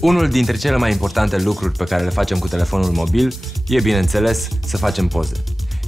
Unul dintre cele mai importante lucruri pe care le facem cu telefonul mobil e, bineînțeles, să facem poze.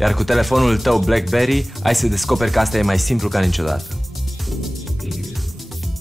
Iar cu telefonul tău BlackBerry ai să descoperi că asta e mai simplu ca niciodată.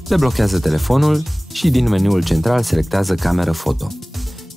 Deblochează telefonul și din meniul central selectează cameră foto.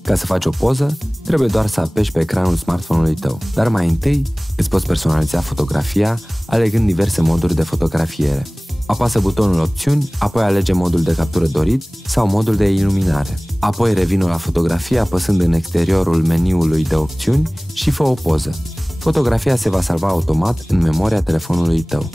Ca să faci o poză, trebuie doar să apeși pe ecranul smartphone-ului tău, dar mai întâi îți poți personaliza fotografia alegând diverse moduri de fotografiere. Apasă butonul opțiuni, apoi alege modul de captură dorit sau modul de iluminare. Apoi revină la fotografie apăsând în exteriorul meniului de opțiuni și fă o poză. Fotografia se va salva automat în memoria telefonului tău.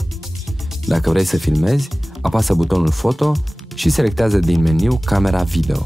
Dacă vrei să filmezi, apasă butonul foto și selectează din meniu camera video.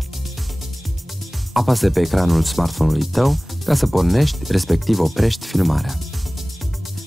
Apasă pe ecranul smartphone-ului tău ca să pornești, respectiv oprești filmarea.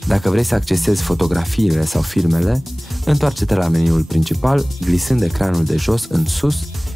Dacă vrei să accesezi fotografiile sau filmele, întoarce-te la meniul principal, glisând ecranul de jos în sus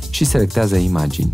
și selectează imagini.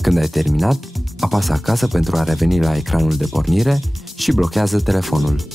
Când ai terminat, apasă acasă pentru a reveni la ecranul de pornire și blochează telefonul.